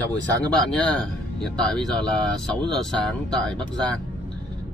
Chào buổi sáng các bạn nhé. Hiện tại bây giờ là 6 giờ sáng tại Bắc Giang.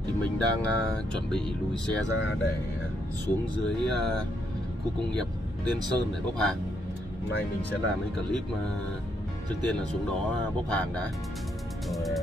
Thì mình đang uh, chuẩn bị lùi xe ra để xuống dưới uh, khu công nghiệp Tiên Sơn để bốc hàng. Hôm nay mình sẽ làm cái clip uh, trước tiên là xuống đó bốc hàng đã. Rồi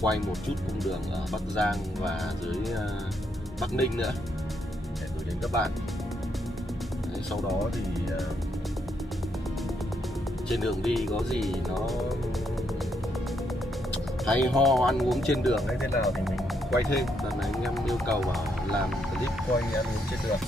quay một chút cung đường ở Bắc Giang và dưới uh, Bắc Ninh nữa Để gửi đến các bạn. Đấy, Sau đó thì uh, trên đường đi có gì nó hay ho ăn uống trên đường hay thế nào thì mình quay thêm. Lần này anh em yêu cầu bảo làm clip quay ăn uống trên đường.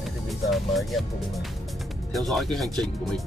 Đấy, thì bây giờ mời anh em cùng theo dõi cái hành trình của mình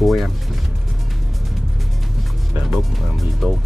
cô em. Để bốc mì tôm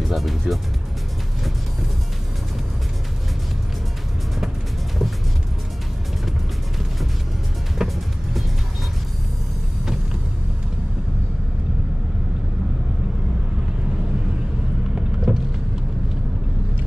đi vào Bình Dương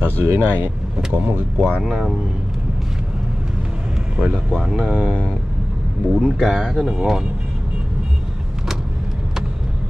ở dưới này ấy, có một cái quán um, gọi là quán uh, bún cá rất là ngon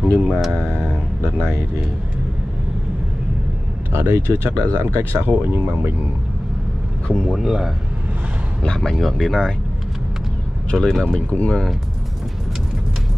nhưng mà đợt này thì ở đây chưa chắc đã giãn cách xã hội, nhưng mà mình không muốn là làm ảnh hưởng đến ai. Cho nên là mình cũng ờ,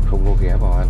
không có ghé vào ăn.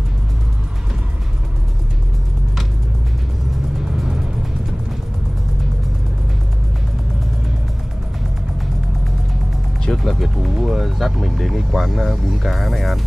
Trước là Việt Thú ờ, dắt mình đến cái quán ờ, bún cá này ăn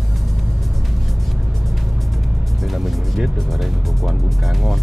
biết được ở đây là có quán bún cá ngon.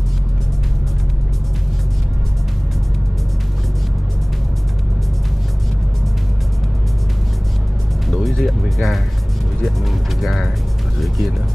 Đối diện với ga Đối diện với một cái ga ấy, ở dưới kia nữa.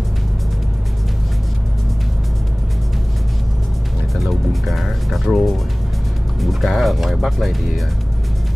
Người ta lâu bún cá, cá rô ấy. Bún cá ở ngoài Bắc này thì à,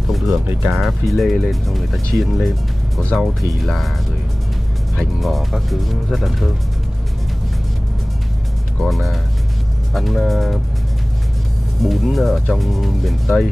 thông thường thấy cá phi lê lên xong người ta chiên lên. Có rau thì là rồi hành ngò các thứ rất là thơm còn à, ăn à, bún ở trong miền Tây,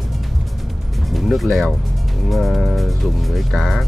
bún nước lèo cũng à, dùng với cá.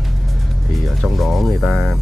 Thì ở trong đó người ta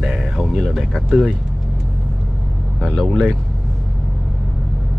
để, hầu như là để cá tươi, là nấu lên.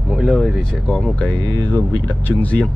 Mỗi nơi thì sẽ có một cái hương vị đặc trưng riêng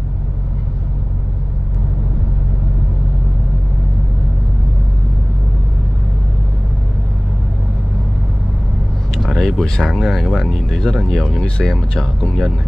ở đây buổi sáng này các bạn nhìn thấy rất là nhiều những cái xe mà chở công nhân này,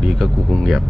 đi các khu công nghiệp,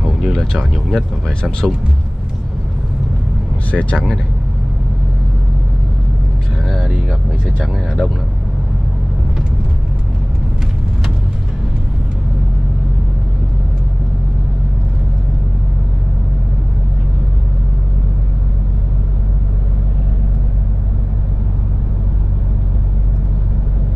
hầu như là chở nhiều nhất là về Samsung. Xe trắng này này. Sáng ra đi gặp mấy xe trắng này là đông lắm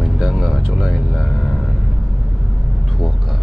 mình đang ở chỗ này là thuộc ở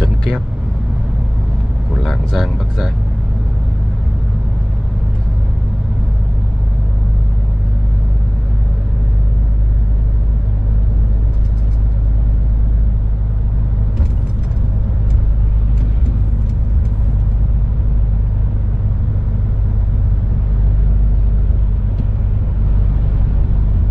vẫn trấn Kép của Lạng Giang Bắc Giang.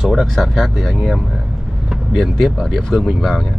số đặc sản khác thì anh em à, điền tiếp ở địa phương mình vào nhé.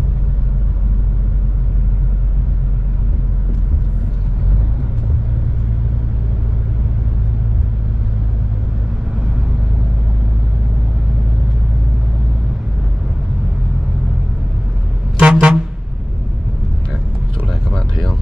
Chỗ này các bạn thấy không?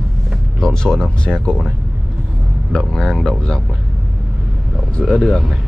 Lộn xộn không? Xe cộ này, đậu ngang, đậu dọc này, đậu giữa đường này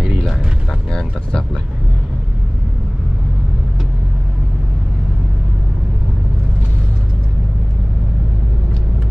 máy đi lại này. tạt ngang tạt dọc này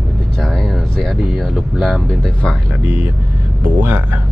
bên tay trái, rẽ đi à, lục lam, bên tay phải là đi bố hạ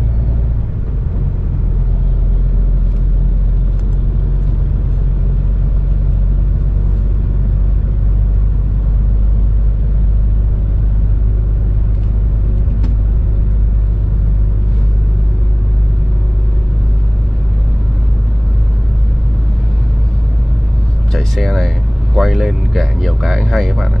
chạy xe này quay lên kể nhiều cái hay các bạn ạ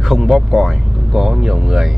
không bóp còi cũng có nhiều người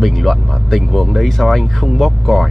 bình luận vào tình huống đấy sao anh không bóp còi?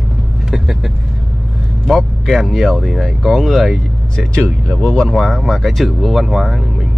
Bóp kèn nhiều thì này, có người sẽ chửi là vô văn hóa, mà cái chửi vô văn hóa mình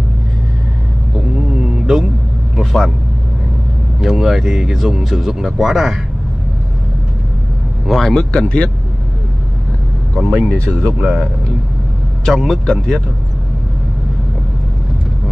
cũng đúng một phần. Nhiều người thì dùng, sử dụng là quá đà. Ngoài mức cần thiết, còn mình thì sử dụng là trong mức cần thiết thôi.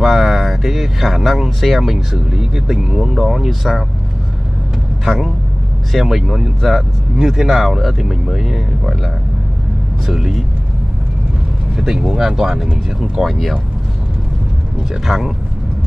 Và cái khả năng xe mình xử lý cái tình huống đó như sao? Thắng xe mình nó ra như thế nào nữa thì mình mới gọi là xử lý. Cái tình huống an toàn thì mình sẽ không còi nhiều. Mình sẽ thắng.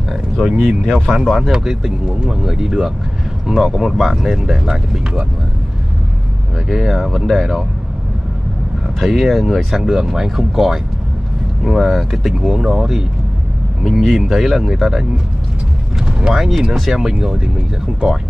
Đấy, rồi nhìn theo phán đoán theo cái tình huống mà người đi đường. Hôm nọ có một bạn nên để lại cái bình luận mà về cái à, vấn đề đó. À, thấy người sang đường mà anh không còi. Nhưng mà cái tình huống đó thì mình nhìn thấy là người ta đã ngoái nhìn sang xe mình rồi thì mình sẽ không còi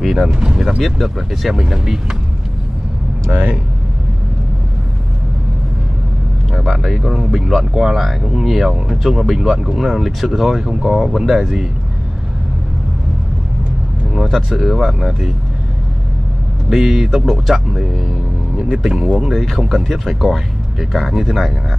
vì là người ta biết được là cái xe mình đang đi. Đấy. À, bạn đấy có bình luận qua lại cũng nhiều. Nói chung là bình luận cũng là lịch sự thôi, không có vấn đề gì. Nói thật sự các bạn là thì đi tốc độ chậm thì những cái tình huống đấy không cần thiết phải còi, kể cả như thế này chẳng hạn.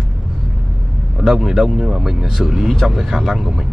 Đông thì đông nhưng mà mình xử lý trong cái khả năng của mình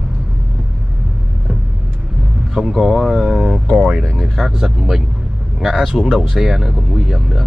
không có ờ, còi để người khác giật mình, ngã xuống đầu xe nữa còn nguy hiểm nữa.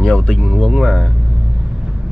Nhiều tình huống mà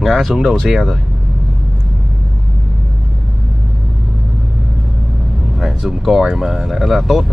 ngã xuống đầu xe rồi. Phải dùng còi mà đã là tốt.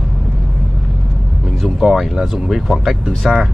Mình dùng còi là dùng với khoảng cách từ xa.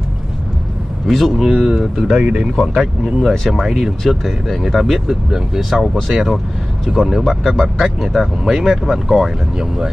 Ví dụ như từ đây đến khoảng cách những người xe máy đi đường trước thế, để người ta biết được đường phía sau có xe thôi. Chứ còn nếu bạn, các bạn cách người ta khoảng mấy mét, các bạn còi là nhiều người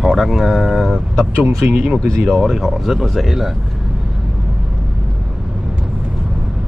họ đang uh, tập trung suy nghĩ một cái gì đó thì họ rất là dễ là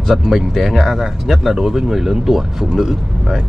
giật mình té ngã ra. Nhất là đối với người lớn tuổi phụ nữ. Đấy.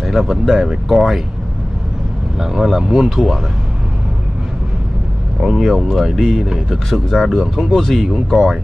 Đấy là vấn đề về coi. Là nó là muôn thuở rồi. Có nhiều người đi thì thực sự ra đường không có gì cũng còi.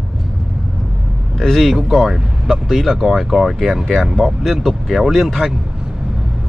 Cái gì cũng còi động tí là còi còi kèn kèn bóp liên tục kéo liên thanh.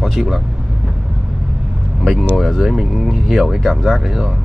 Khó chịu lắm mình ngồi ở dưới mình hiểu cái cảm giác đấy rồi.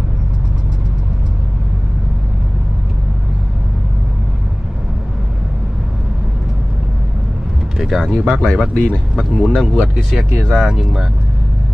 Kể cả như bác này bác đi này bác muốn đang vượt cái xe kia ra nhưng mà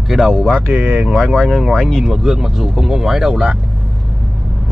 cái đầu bác cái ngoái ngoái ngoái, ngoái nhìn vào gương mặc dù không có ngoái đầu lại.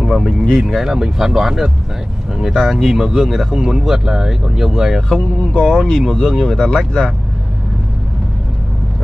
Và mình nhìn cái là mình phán đoán được. Đấy. người ta nhìn vào gương người ta không muốn vượt là ấy. Còn nhiều người không có nhìn vào gương nhưng người ta lách ra.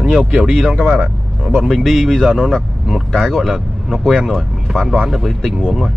Nhiều kiểu đi lắm các bạn ạ bọn mình đi bây giờ nó là một cái gọi là nó quen rồi mình phán đoán được với tình huống rồi.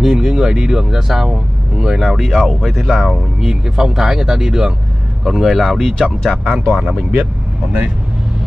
Nhìn cái người đi đường ra sao người nào đi ẩu hay thế nào nhìn cái phong thái người ta đi đường còn người nào đi chậm chạp an toàn là mình biết. Còn đây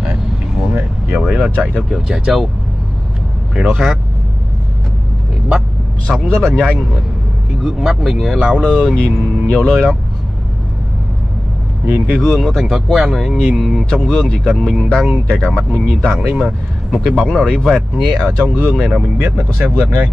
đấy, tình huống ấy kiểu đấy là chạy theo kiểu trẻ trâu. Thì nó khác. Bắt sóng rất là nhanh cái mắt mình láo lơ nhìn nhiều nơi lắm nhìn cái gương nó thành thói quen rồi nhìn trong gương chỉ cần mình đang kể cả mặt mình nhìn thẳng đấy mà một cái bóng nào đấy vẹt nhẹ ở trong gương này là mình biết là có xe vượt ngay.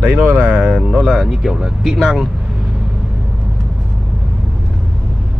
Đấy nó là nó là như kiểu là kỹ năng.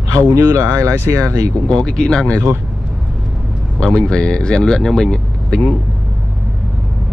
Hầu như là ai lái xe thì cũng có cái kỹ năng này thôi. Mà mình phải rèn luyện cho mình ấy. tính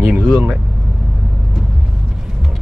nhìn gương đấy.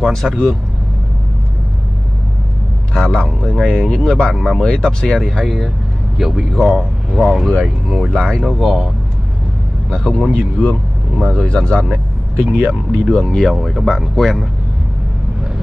Quan sát gương thả lỏng. Ngày những người bạn mà mới tập xe thì hay, kiểu, bị gò gò người, ngồi lái nó gò là không có nhìn gương. Nhưng mà rồi dần dần đấy kinh nghiệm đi đường nhiều rồi các bạn quen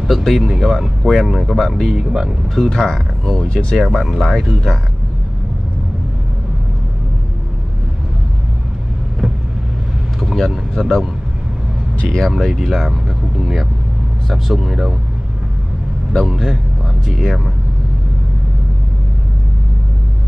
tự tin thì các bạn quen rồi, các bạn đi, các bạn thư thả, ngồi trên xe, các bạn lái thư thả. Công nhân rất đông. Chị em đây đi làm các khu công nghiệp, Samsung hay đâu. Đông thế chị em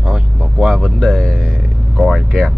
thôi, bỏ qua vấn đề còi kẹt.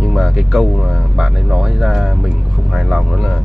Nhưng mà cái câu mà bạn ấy nói ra mình không hài lòng, đó là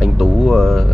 anh tú ờ,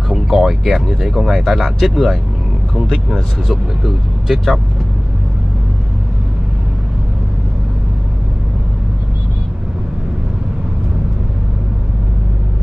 không còi kẹt như thế, có ngày tai nạn chết người. Mình không thích là sử dụng cái từ chết chóc.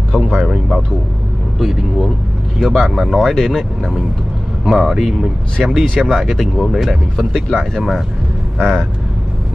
Không phải mình bảo thủ, tùy tình huống thì các bạn mà nói đến ấy là mình mở đi mình xem đi xem lại cái tình huống đấy để mình phân tích lại xem mà. À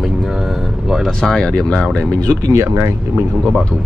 mình uh, gọi là sai ở điểm nào để mình rút kinh nghiệm ngay chứ mình không có bảo thủ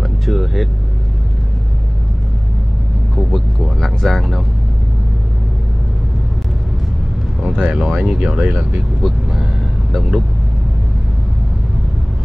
vẫn chưa hết khu vực của Lạng Giang đâu có thể nói như kiểu đây là cái khu vực mà đông đúc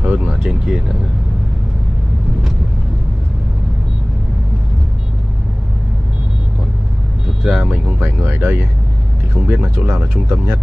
hơn ở trên kia nữa. Còn thực ra mình không phải người ở đây ấy, thì không biết là chỗ nào là trung tâm nhất.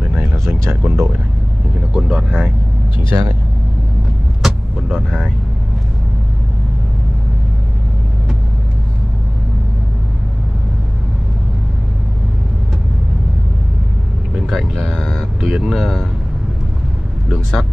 Bên này là doanh trại quân đội này nhưng là quân đoàn 2 chính xác ấy. Quân đoàn 2 là tuyến ờ, đường sắt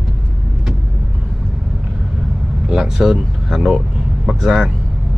Lạng Sơn, Hà Nội, Bắc Giang,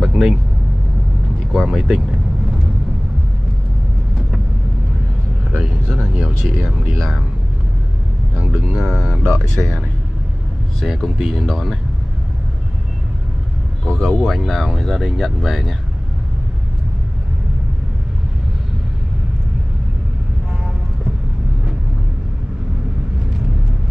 Bắc Ninh. Đi qua mấy tỉnh này. Ở đây rất là nhiều chị em đi làm đang đứng ờ, đợi xe này xe công ty đến đón này. Có gấu của anh nào thì ra đây nhận về nha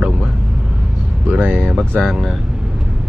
đông quá bữa nay Bắc Giang à,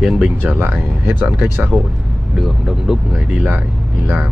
yên bình trở lại, hết giãn cách xã hội, đường đông đúc, người đi lại, đi làm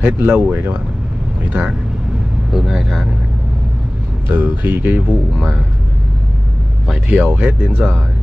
hết lâu rồi các bạn mấy tháng, hơn hai tháng rồi. từ khi cái vụ mà vải thiều hết đến giờ ấy.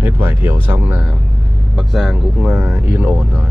hết vải thiều xong là Bắc Giang cũng à, yên ổn rồi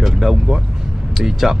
đường đông quá đi chậm.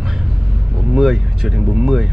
40 chưa đến 40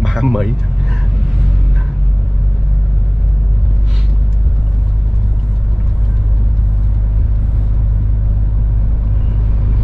ba mấy.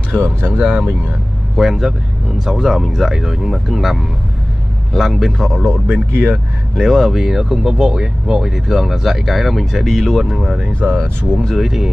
Thường sáng ra mình à, quen giấc hơn 6 giờ mình dậy rồi nhưng mà cứ nằm lăn bên họ lộn bên kia. Nếu mà vì nó không có vội ấy, vội thì thường là dậy cái là mình sẽ đi luôn nhưng mà đến giờ xuống dưới thì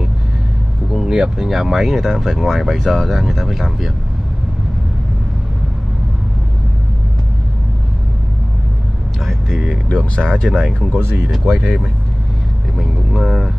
khu công nghiệp. Nhà máy người ta phải ngoài 7 giờ ra người ta phải làm việc Đấy, thì đường xá trên này không có gì để quay thêm ấy. Thì mình cũng uh,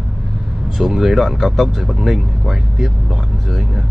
xuống dưới đoạn cao tốc dưới Bắc Ninh quay tiếp đoạn dưới nữa.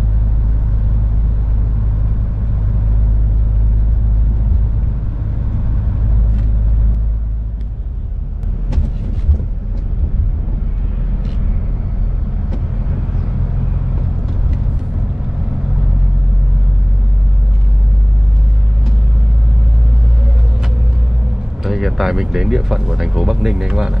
Đây mình đến địa phận của thành phố Bắc Ninh đấy các bạn ạ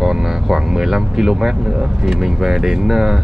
Còn à, khoảng 15 km nữa thì mình về đến à,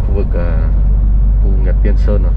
khu vực à, khu nghiệp Tiên Sơn rồi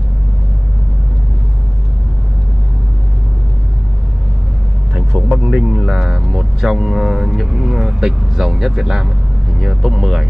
Thành phố Bắc Ninh là một trong những tỉnh giàu nhất Việt Nam ấy. hình như top 10 ấy.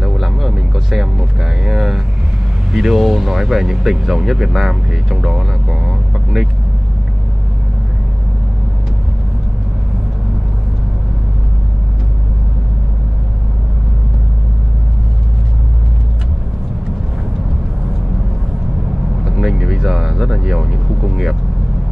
lâu lắm rồi mình có xem một cái video nói về những tỉnh giàu nhất Việt Nam thì trong đó là có Bắc Ninh. Bắc Ninh thì bây giờ rất là nhiều những khu công nghiệp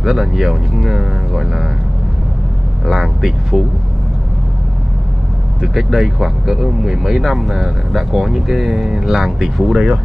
rất là nhiều những uh, gọi là làng tỷ phú. Từ cách đây khoảng cỡ mười mấy năm là đã có những cái làng tỷ phú đấy rồi.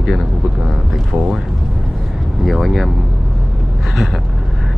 Khu trong kia là khu vực à, thành phố ấy. nhiều anh em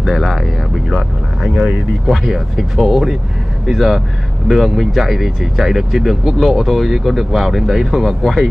để lại à, bình luận là anh ơi, đi quay ở thành phố đi. Bây giờ đường mình chạy thì chỉ chạy được trên đường quốc lộ thôi, chứ có được vào đến đấy thôi mà quay.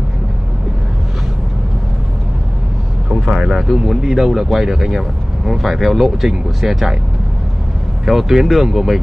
Không phải là cứ muốn đi đâu là quay được anh em ạ. Không phải theo lộ trình của xe chạy, theo tuyến đường của mình.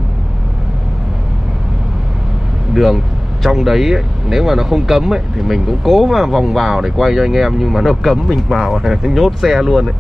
Đường trong đấy ấy, nếu mà nó không cấm ấy thì mình cũng cố mà vòng vào để quay cho anh em nhưng mà nó cấm mình vào nhốt xe luôn ấy.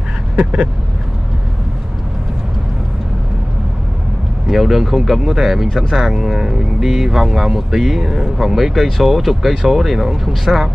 Nhiều đường không cấm có thể mình sẵn sàng mình đi vòng vào một tí khoảng mấy cây số chục cây số thì nó cũng không sao.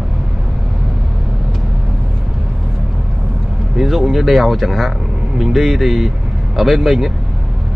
Ví dụ như đèo chẳng hạn mình đi thì ở bên mình ấy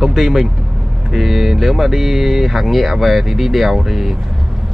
công ty mình thì nếu mà đi hàng nhẹ về thì đi đèo thì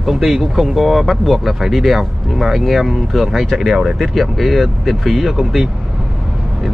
công ty cũng không có bắt buộc là phải đi đèo, nhưng mà anh em thường hay chạy đèo để tiết kiệm cái tiền phí cho công ty.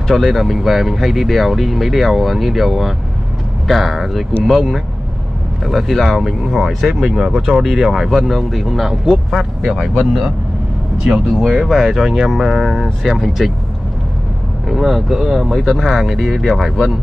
Cho nên là mình về mình hay đi đèo, đi mấy đèo như đèo à, cả rồi cùng mông đấy. Chắc là khi nào mình cũng hỏi sếp mình mà có cho đi đèo Hải Vân không thì hôm nào cũng cuốc phát đèo Hải Vân nữa. Chiều từ Huế về cho anh em à, xem hành trình. Đúng mà cỡ à, mấy tấn hàng thì đi đèo Hải Vân.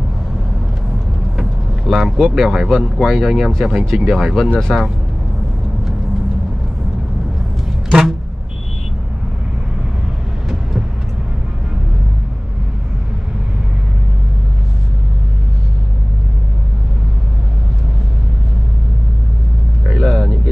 Làm cuốc đèo Hải Vân, quay cho anh em xem hành trình đèo Hải Vân ra sao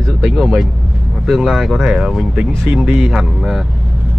dự tính của mình. Tương lai có thể là mình tính xin đi hẳn à,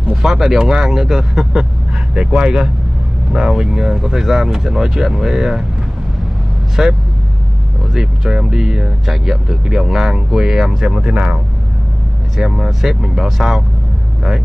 một phát là đèo ngang nữa cơ. Để quay cơ. Nào mình à, có thời gian mình sẽ nói chuyện với à, sếp. Có dịp cho em đi trải nghiệm thử cái đèo ngang quê em xem nó thế nào xem ờ, sếp mình báo sao. Đấy.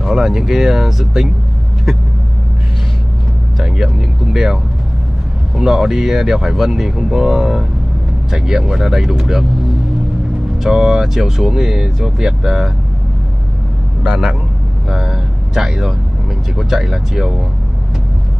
Đó là những cái ờ, dự tính. Trải nghiệm những cung đèo. Hôm nọ đi ờ, đèo Hải Vân thì không có trải nghiệm gọi là đầy đủ được. Cho chiều xuống thì cho Việt Đà Nẵng là chạy rồi. Mình chỉ có chạy là chiều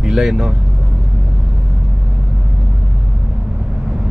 đi lên thôi.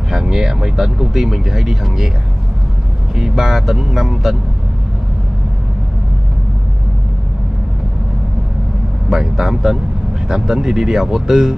Hàng nhẹ mấy tấn, công ty mình thì hay đi hàng nhẹ. 3 tấn 5 tấn 7 8 tấn 7 8 tấn thì đi đèo vô tư.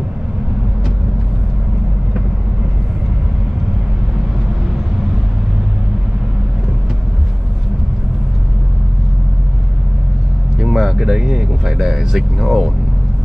Nhưng mà cái đấy thì cũng phải để dịch nó ổn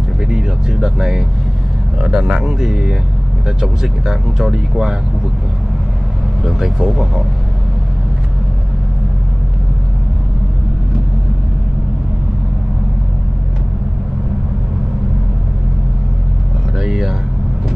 thì mới đi được. Chứ đợt này ở Đà Nẵng thì người ta chống dịch, người ta không cho đi qua khu vực đường thành phố của họ ở đây à,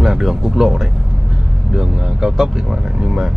cũng là đường quốc lộ đấy. Đường ờ, cao tốc thì các bạn ạ nhưng mà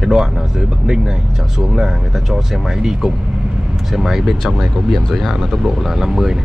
cái đoạn ở dưới Bắc Ninh này trở xuống là người ta cho xe máy đi cùng. Xe máy bên trong này có biển giới hạn là tốc độ là 50 này.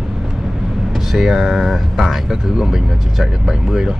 Xe à, tải các thứ của mình là chỉ chạy được 70 thôi.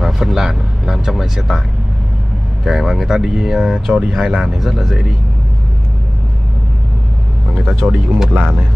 Và phân làn làn trong này xe tải. Kể mà người ta đi à, cho đi hai làn thì rất là dễ đi. Mà người ta cho đi có một làn này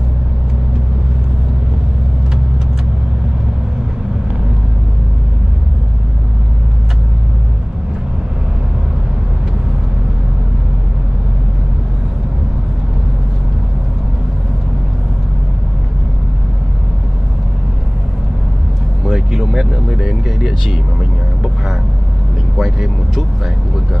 10 km nữa mới đến cái địa chỉ mà mình à, bốc hàng mình quay thêm một chút về khu vực à,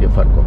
địa phận của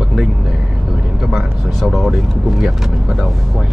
Bắc Ninh để gửi đến các bạn rồi sau đó đến khu công nghiệp thì mình bắt đầu mới quay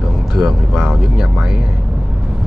thường thường thì vào những nhà máy này,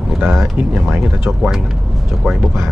người ta ít nhà máy người ta cho quay nữa cho quay bốc hàng này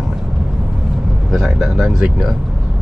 với lại đã đang dịch nữa.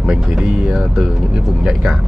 Mình thì đi ờ, từ những cái vùng nhạy cảm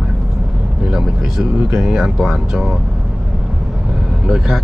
nên là mình phải giữ cái an toàn cho ờ, nơi khác.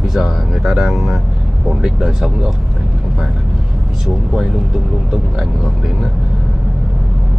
Bây giờ người ta đang ờ, ổn định đời sống rồi. Đấy, không phải là đi xuống quay lung tung lung tung ảnh hưởng đến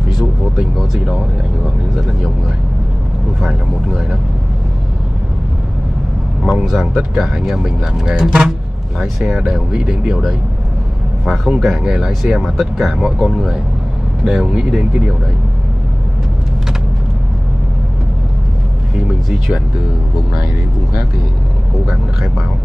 ví dụ vô tình có gì đó thì ảnh hưởng đến rất là nhiều người. Không phải là một người đâu. Mong rằng tất cả anh em mình làm nghề lái xe đều nghĩ đến điều đấy và không kể nghề lái xe mà tất cả mọi con người đều nghĩ đến cái điều đấy. Khi mình di chuyển từ vùng này đến vùng khác thì cố gắng là khai báo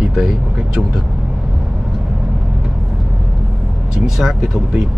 y tế một cách trung thực. Chính xác cái thông tin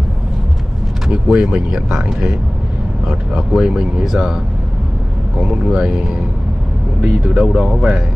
như quê mình hiện tại như thế. Ở, ở quê mình bây giờ có một người đi từ đâu đó về.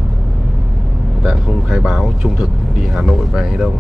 Người ta không khai báo trung thực đi Hà Nội về hay đâu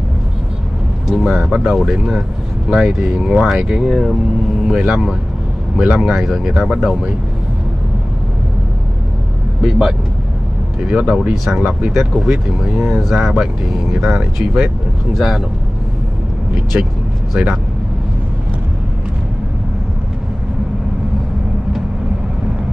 nhưng mà bắt đầu đến ờ, nay thì ngoài cái ờ, 15 rồi 15 ngày rồi người ta bắt đầu mới bị bệnh. Thì bắt đầu đi sàng lọc, đi test covid thì mới ờ, ra bệnh thì người ta lại truy vết, không ra đâu lịch trình dày đặc.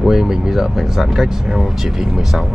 Quê mình bây giờ phải giãn cách theo chỉ thị 16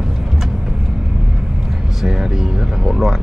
xe đi rất là hỗn loạn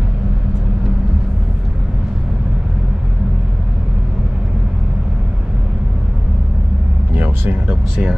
nhiều xe đông xe.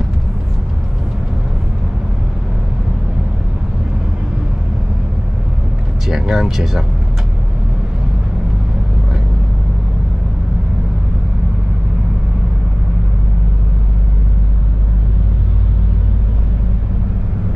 Trẻ ngang trẻ dọc.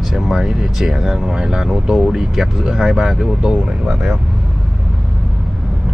Xe máy thì trẻ ra ngoài làn ô tô đi kẹp giữa hai ba cái ô tô này, các bạn thấy không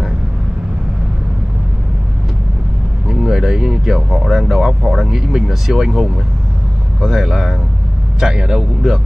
đấy. những người đấy kiểu họ đang đầu óc, họ đang nghĩ mình là siêu anh hùng ấy. Có thể là chạy ở đâu cũng được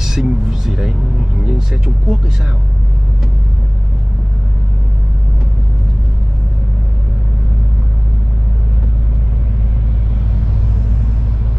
sinh gì đấy hình như xe Trung Quốc hay sao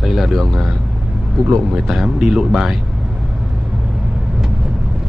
đây là đường à, quốc lộ 18 đi Nội Bài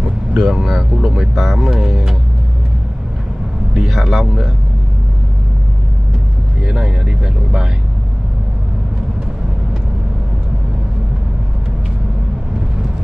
một đường à, quốc lộ 18 này đi Hạ Long nữa phía này là đi về Nội Bài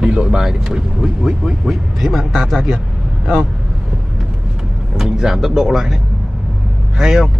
đi lội bài thì ui ui ui ui ui thế mà hắn tạt ra kìa. Thấy không? Mình giảm tốc độ lại đấy. Hay không?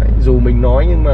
Đấy, dù mình nói nhưng mà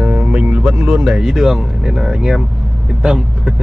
ờ, mình vẫn luôn để ý đường nên là anh em yên tâm.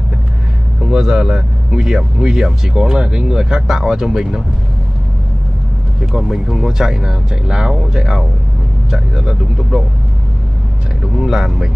Không bao giờ là nguy hiểm. Nguy hiểm chỉ có là cái người khác tạo ra cho mình thôi. Chứ còn mình không có chạy là chạy láo chạy ẩu chạy rất là đúng tốc độ chạy đúng làn mình.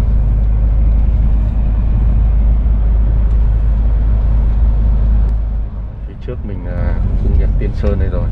Trước mình là khu nhật Tiên Sơn đây rồi.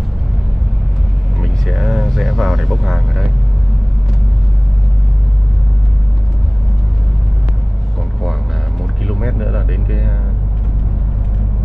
Mình sẽ rẽ vào để bốc hàng ở đây. Còn khoảng à, 1 km nữa là đến cái à,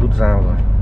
nút giao rồi.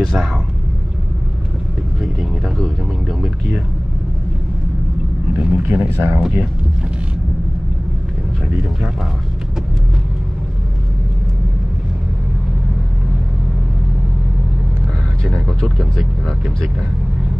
Kia rào định vị thì người ta gửi cho mình đường bên kia đường bên kia lại rào kia thì phải đi đường khác vào à, trên này có chốt kiểm dịch và kiểm dịch đã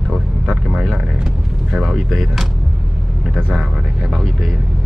thôi tắt cái máy lại để khai báo y tế đã người ta rào vào để khai báo y tế đấy.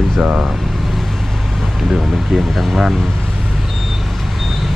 bây giờ cái đường bên kia người ta ngăn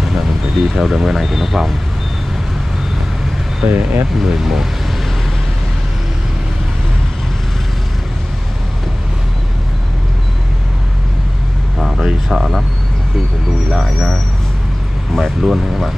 nên là mình phải đi theo đường bên này thì nó vòng. TS11 vào đây sợ lắm khi phải lùi lại ra mệt luôn đấy các bạn.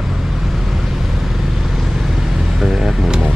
TS11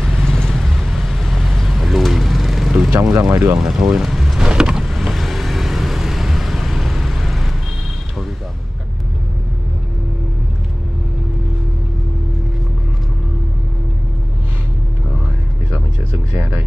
lùi từ trong ra ngoài đường là thôi. nữa. thôi bây giờ mình cắt rồi bây giờ mình sẽ dừng xe đây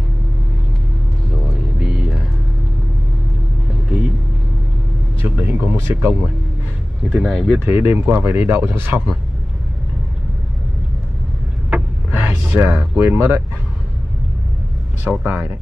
rồi đi à, đăng ký trước đấy có một xe công rồi. Như thế này biết thế đêm qua phải đây đậu cho xong rồi. Ai chà, quên mất đấy. Sau tài đấy.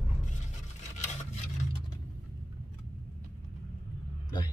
Đây,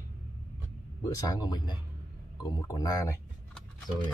bữa sáng của mình đây, của một quả na này. Rồi,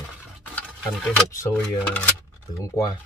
ăn cái hộp xôi ờ, từ hôm qua.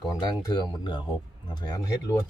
Còn đang thừa một nửa hộp là phải ăn hết luôn.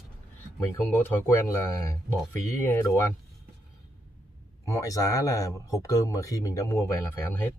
Mình không có thói quen là bỏ phí đồ ăn mọi giá là hộp cơm mà khi mình đã mua về là phải ăn hết.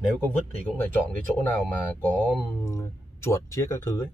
Nếu có vứt thì cũng phải chọn cái chỗ nào mà có chuột chiếc các thứ ấy,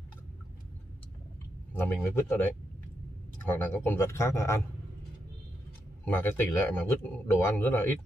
là mình mới vứt ở đấy. Hoặc là có con vật khác là ăn. Mà cái tỷ lệ mà vứt đồ ăn rất là ít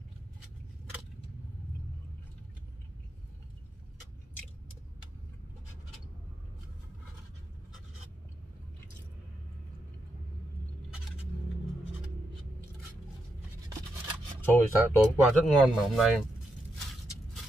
xôi sáng tối hôm qua rất ngon mà hôm nay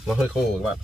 nó hơi khô các bạn.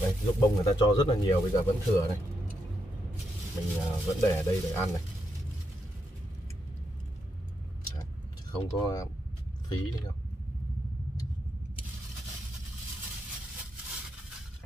Đây lúc bông người ta cho rất là nhiều bây giờ vẫn thừa này. Mình à, vẫn để ở đây để ăn này. Đấy, không có phí đi đâu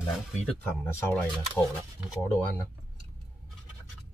lãng phí thực phẩm là sau này là khổ lắm, không có đồ ăn đâu.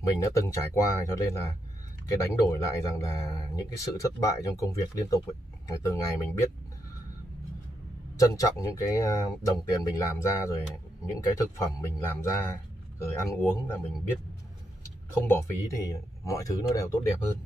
Mình đã từng trải qua cho nên là cái đánh đổi lại rằng là những cái sự thất bại trong công việc liên tục ấy từ ngày mình biết trân trọng những cái à, đồng tiền mình làm ra rồi những cái thực phẩm mình làm ra, rồi ăn uống là mình biết không bỏ phí thì mọi thứ nó đều tốt đẹp hơn.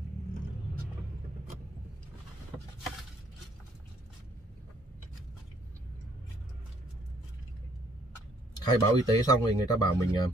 Khai báo y tế xong thì người ta bảo mình à,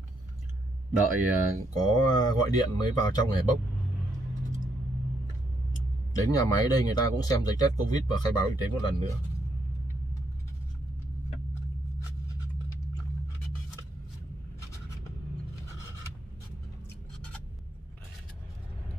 đợi à, có à, gọi điện mới vào trong để bốc. Đến nhà máy đây người ta cũng xem giấy test covid và khai báo y tế một lần nữa.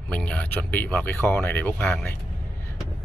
Mình chuẩn bị vào cái kho này để bốc hàng này.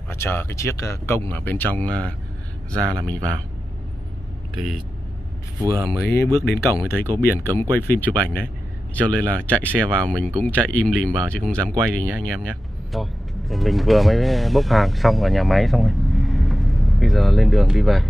Và chờ cái chiếc công ở bên trong ra là mình vào. Thì vừa mới bước đến cổng thì thấy có biển cấm quay phim chụp ảnh đấy. Cho nên là chạy xe vào mình cũng chạy im lìm vào chứ không dám quay gì nhá anh em nhé thôi thì mình vừa mới bốc hàng xong ở nhà máy xong rồi. Bây giờ lên đường đi về.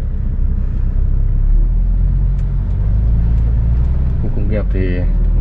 Khu công nghiệp thì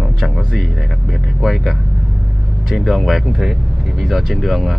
nó chẳng có gì để đặc biệt để quay cả. Trên đường về cũng thế. Thì bây giờ trên đường à,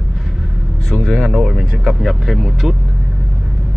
xuống dưới Hà Nội mình sẽ cập nhật thêm một chút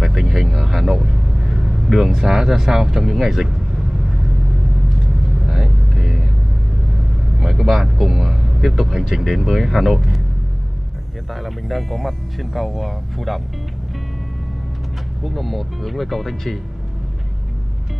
về tình hình ở Hà Nội đường xá ra sao trong những ngày dịch. Đấy, thì mời các bạn cùng à, tiếp tục hành trình đến với Hà Nội. Hiện tại là mình đang có mặt trên cầu à, Phù Đổng quốc lộ 1 hướng về cầu Thanh Trì.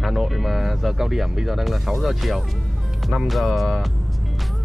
Hà Nội mà giờ cao điểm bây giờ đang là 6 giờ chiều 5 giờ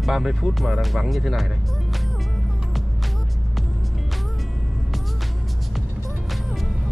30 phút mà đang vắng như thế này đây.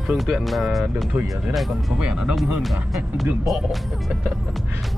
Phương tiện à, đường thủy ở dưới này còn có vẻ là đông hơn cả đường bộ.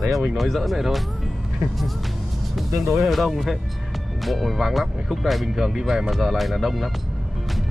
Đấy là mình nói dỡn này thôi. Tương đối hơi đông đấy. Bộ vắng lắm. Cái khúc này bình thường đi về mà giờ này là đông lắm.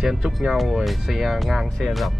Chen chúc nhau rồi xe ngang xe dọc.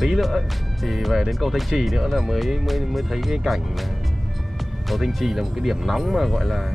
Tí nữa thì về đến cầu Thanh Trì nữa là mới mới mới thấy cái cảnh cầu Thanh Trì là một cái điểm nóng mà gọi là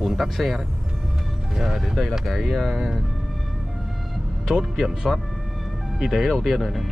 ùn tắc xe đấy. À, đến đây là cái uh, chốt kiểm soát y tế đầu tiên rồi này.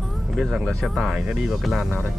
Không biết rằng là xe tải sẽ đi vào cái làn nào đây.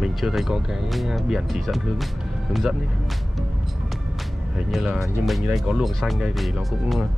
Mình chưa thấy có cái biển chỉ dẫn hướng hướng dẫn ấy. Hình như là như mình đây có luồng xanh đây thì nó cũng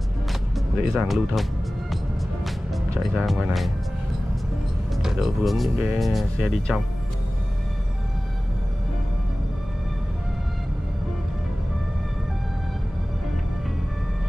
dễ dàng lưu thông. Chạy ra ngoài này để đỡ vướng những cái xe đi trong.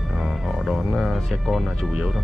À, họ đón à, xe con là chủ yếu thôi.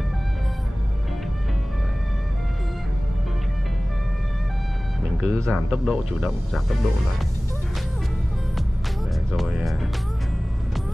Mình cứ giảm tốc độ chủ động giảm tốc độ lại. Để rồi à,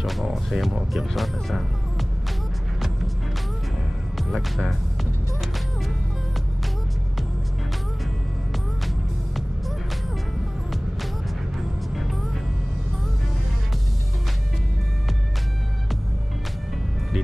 cho họ xem họ kiểm soát là sao. Lách ra.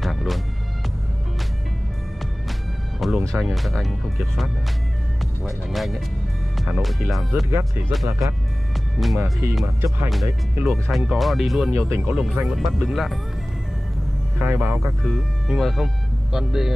Thẳng luôn. Có luồng xanh rồi các anh không kiểm soát nữa. Vậy là nhanh đấy. Hà Nội thì làm rất gắt thì rất là gắt. Nhưng mà khi mà chấp hành đấy cái luồng xanh có là đi luôn nhiều tỉnh có luồng xanh vẫn bắt đứng lại. Khai báo các thứ. Nhưng mà không còn để,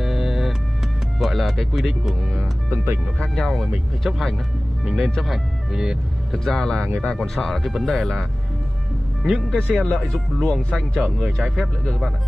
gọi là cái quy định của ờ, từng tỉnh nó khác nhau mà mình phải chấp hành đó mình nên chấp hành. Vì thực ra là người ta còn sợ là cái vấn đề là những cái xe lợi dụng luồng xanh chở người trái phép nữa cơ các bạn ạ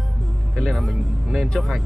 thế nên là mình nên chấp hành.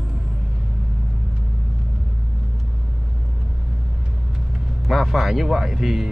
Mà phải như vậy thì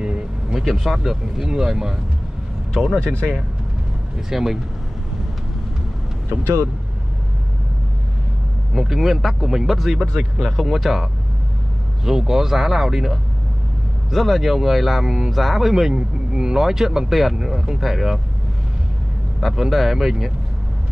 mới kiểm soát được những người mà trốn ở trên xe, cái xe mình. Chống trơn. Một cái nguyên tắc của mình bất di bất dịch là không có chở. Dù có giá nào đi nữa. Rất là nhiều người làm giá với mình, nói chuyện bằng tiền không thể được. Đặt vấn đề với mình ấy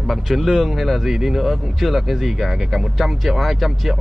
bằng chuyến lương hay là gì đi nữa, cũng chưa là cái gì cả, kể cả 100 triệu 200 triệu.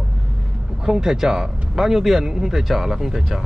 Cũng không thể chở. Bao nhiêu tiền cũng không thể chở là không thể chở.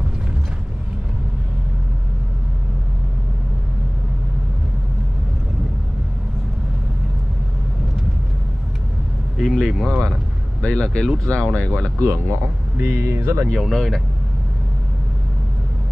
Im lìm quá các bạn ạ. Đây là cái nút giao này gọi là cửa ngõ. Đi rất là nhiều nơi này.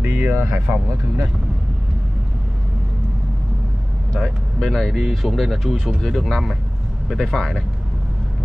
Đi ờ, Hải Phòng các thứ này. Đấy bên này đi xuống đây là chui xuống dưới đường 5 này. Bên tay phải này.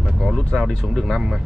Là có nút giao đi xuống đường 5 này.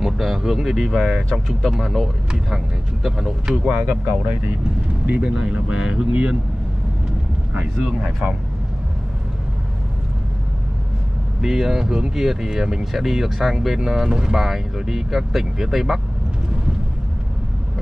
Một uh, hướng thì đi về trong trung tâm Hà Nội đi thẳng đến trung tâm Hà Nội. Chui qua gầm cầu đây thì đi bên này là về Hưng Yên Hải Dương Hải Phòng. Đi uh, hướng kia thì mình sẽ đi được sang bên uh, Nội Bài rồi đi các tỉnh phía Tây Bắc.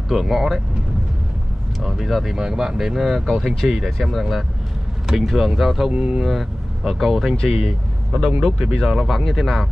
Cửa ngõ đấy. Rồi bây giờ thì mời các bạn đến uh, cầu Thanh Trì để xem rằng là bình thường giao thông ờ, ở cầu Thanh Trì nó đông đúc thì bây giờ nó vắng như thế nào?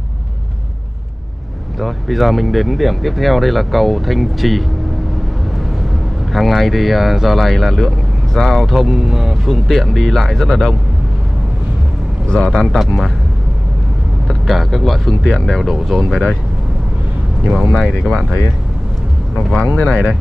Rồi, bây giờ mình đến điểm tiếp theo, đây là cầu Thanh Trì. Hàng ngày thì ờ, giờ này là lượng giao thông ờ, phương tiện đi lại rất là đông. Giờ tan tầm mà, tất cả các loại phương tiện đều đổ dồn về đây. Nhưng mà hôm nay thì các bạn thấy nó vắng thế này đây.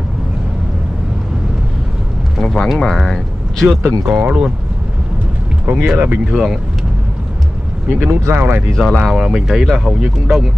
Nó vắng mà chưa từng có luôn có nghĩa là bình thường những cái nút giao này thì giờ nào là mình thấy là hầu như cũng đông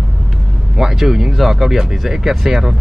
ngoại trừ những giờ cao điểm thì dễ kẹt xe thôi.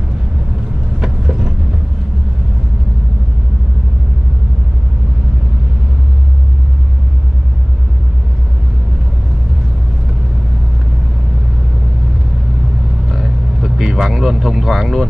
Cực kỳ vắng luôn, thông thoáng luôn.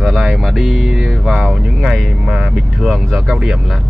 Giờ này mà đi vào những ngày mà bình thường, giờ cao điểm là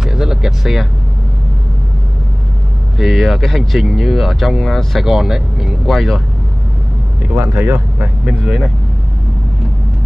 sẽ rất là kẹt xe. Thì à, cái hành trình như ở trong à, Sài Gòn đấy, mình cũng quay rồi. Thì các bạn thấy rồi, này, bên dưới này.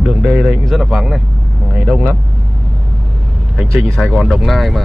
Đường D đây cũng rất là vắng này, ngày đông lắm. Hành trình Sài Gòn Đồng Nai mà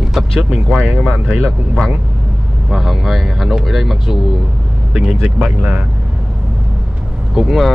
những tập trước mình quay các bạn thấy là cũng vắng. Và ở ngoài Hà Nội đây mặc dù tình hình dịch bệnh là cũng à,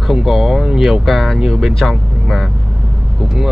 không có nhiều ca như bên trong mà cũng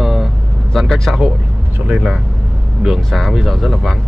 giãn cách xã hội. Cho nên là đường xá bây giờ rất là vắng.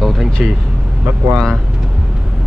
Cầu Thanh Trì bắc qua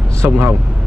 sông Hồng.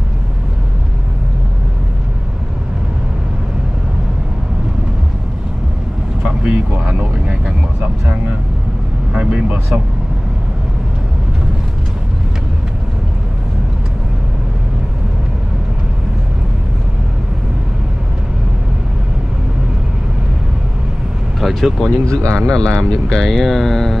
Trước có những dự án là làm những cái ờ,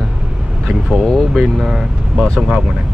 thành phố bên ờ, bờ sông Hồng này, này.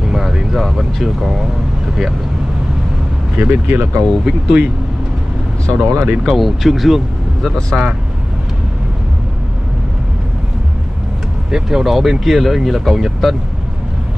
Nhưng mà đến giờ vẫn chưa có thực hiện được. Phía bên kia là cầu Vĩnh Tuy sau đó là đến cầu Trương Dương rất là xa. Tiếp theo đó bên kia nữa như là cầu Nhật Tân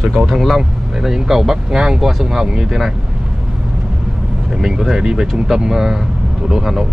rồi cầu Thăng Long. Đấy là những cầu bắc ngang qua sông Hồng như thế này. Để mình có thể đi về trung tâm ờ, thủ đô Hà Nội.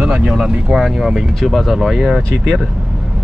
Rất là nhiều lần đi qua nhưng mà mình chưa bao giờ nói ờ, chi tiết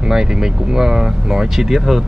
hôm nay thì mình cũng ờ, nói chi tiết hơn.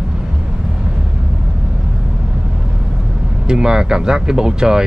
Nhưng mà cảm giác cái bầu trời,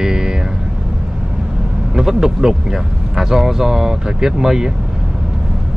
nó vẫn đục đục nhỉ? À do do thời tiết mây ấy.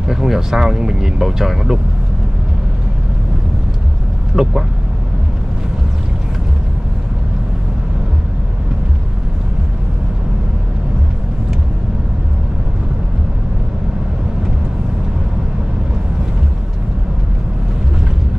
Mình không hiểu sao nhưng mình nhìn bầu trời nó đục. Đục quá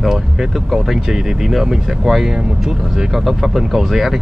Rồi kết thúc cầu Thanh Trì thì tí nữa mình sẽ quay một chút ở dưới cao tốc Pháp Vân Cầu Rẽ đi.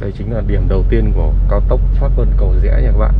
Đây chính là điểm đầu tiên của cao tốc Pháp Vân Cầu Rẽ nha các bạn.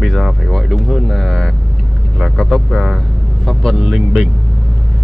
Bây giờ phải gọi đúng hơn là là cao tốc à, Pháp Vân Linh Bình.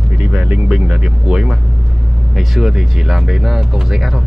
Vì đi về Linh Bình là điểm cuối mà. Ngày xưa thì chỉ làm đến à, cầu rẽ thôi.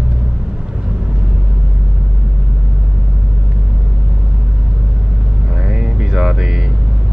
Đấy, bây giờ thì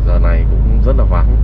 giờ này cũng rất là vắng.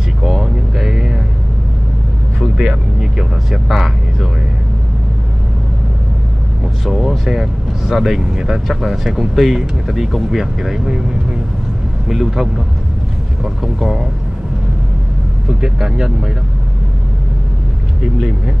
Chỉ có những cái phương tiện như kiểu là xe tải rồi một số xe gia đình người ta chắc là xe công ty người ta đi công việc thì đấy mới mới, mới, mới lưu thông thôi. Còn không có phương tiện cá nhân mấy đâu. Im lìm hết.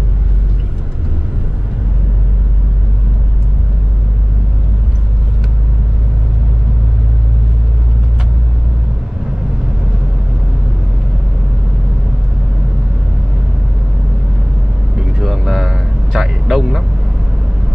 Bình thường là chạy đông lắm.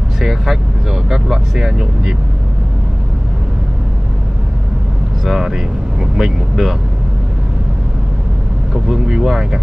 Xe khách rồi các loại xe nhộn nhịp. Giờ thì một mình một đường không vương víu ai cả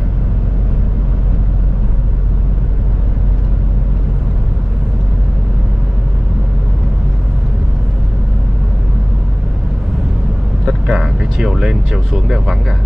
tất cả cái chiều xuống đều vắng cả.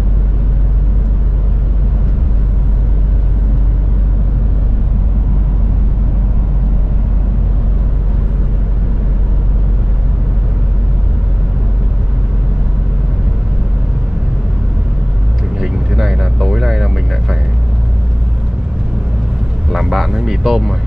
Tình hình thế này là tối nay là mình lại phải làm bạn với mì tôm rồi.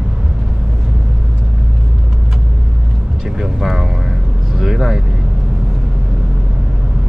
Trên đường vào, dưới này thì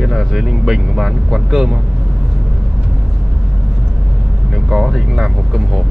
biết là dưới Linh Bình có bán quán cơm không? Nếu có thì cũng làm hộp cơm hộp.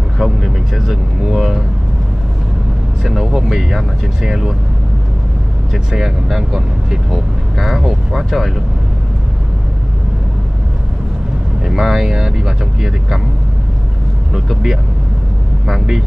Còn không thì mình sẽ dừng mua, sẽ nấu hộp mì ăn ở trên xe luôn. Trên xe còn đang còn thịt hộp, cá hộp quá trời luôn. Ngày mai à, đi vào trong kia thì cắm nồi cơm điện, mang đi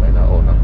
vậy là ổn lắm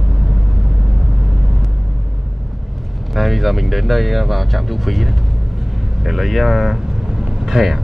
đây bây giờ mình đến đây ờ, vào trạm thu phí đấy. Để lấy uh, thẻ.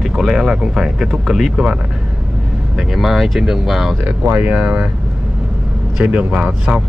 Thì có lẽ là cũng phải kết thúc clip các bạn ạ. Để ngày mai trên đường vào sẽ quay uh, trên đường vào sau.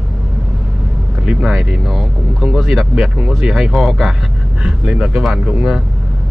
Clip này thì nó cũng không có gì đặc biệt không có gì hay ho cả. Nên là các bạn cũng uh,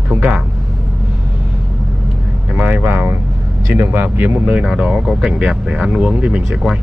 thông cảm. Ngày mai vào trên đường vào kiếm một nơi nào đó có cảnh đẹp để ăn uống thì mình sẽ quay.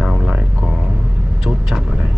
sao lại có chốt chặn ở đây?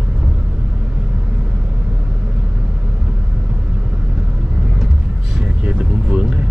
Xe kia đứng vướng đấy.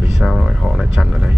Vì sao lại họ lại chặn ở đây?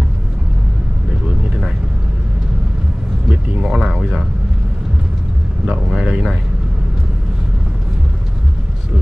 Để vướng như thế này. Biết tí ngõ nào bây giờ? Đậu ngay đây này.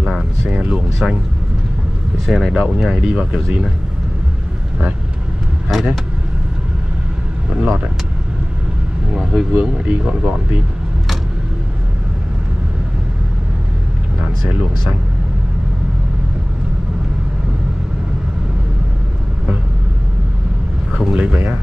Làn xe luồng xanh. Cái xe này đậu như này, đi vào kiểu gì này? Đấy hay đấy. Vẫn lọt đấy hơi vướng phải đi gọn gọn tí. Làn xe luồng xanh. À, không lấy vé à?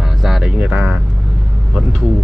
à ra đấy người ta vẫn thu.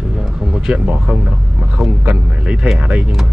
Chứ không có chuyện bỏ không đâu mà không cần phải lấy thẻ ở đây nhưng mà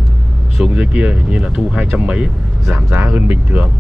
xuống dưới kia hình như là thu hai trăm mấy giảm giá hơn bình thường.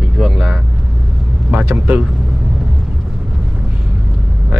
Bình thường là ba trăm tư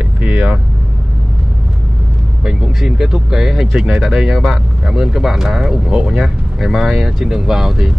đấy thì uh, mình cũng xin kết thúc cái hành trình này tại đây nha các bạn. Cảm ơn các bạn đã ủng hộ nhé ngày mai ờ, trên đường vào thì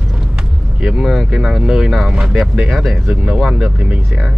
kiếm ờ, cái nơi nào mà đẹp đẽ để dừng nấu ăn được thì mình sẽ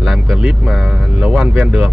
làm clip mà nấu ăn ven đường.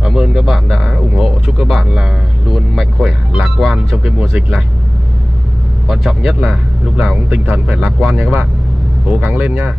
Cảm ơn các bạn đã ủng hộ. Chúc các bạn là luôn mạnh khỏe lạc quan trong cái mùa dịch này. Quan trọng nhất là lúc nào cũng tinh thần phải lạc quan nha các bạn. Cố gắng lên nha.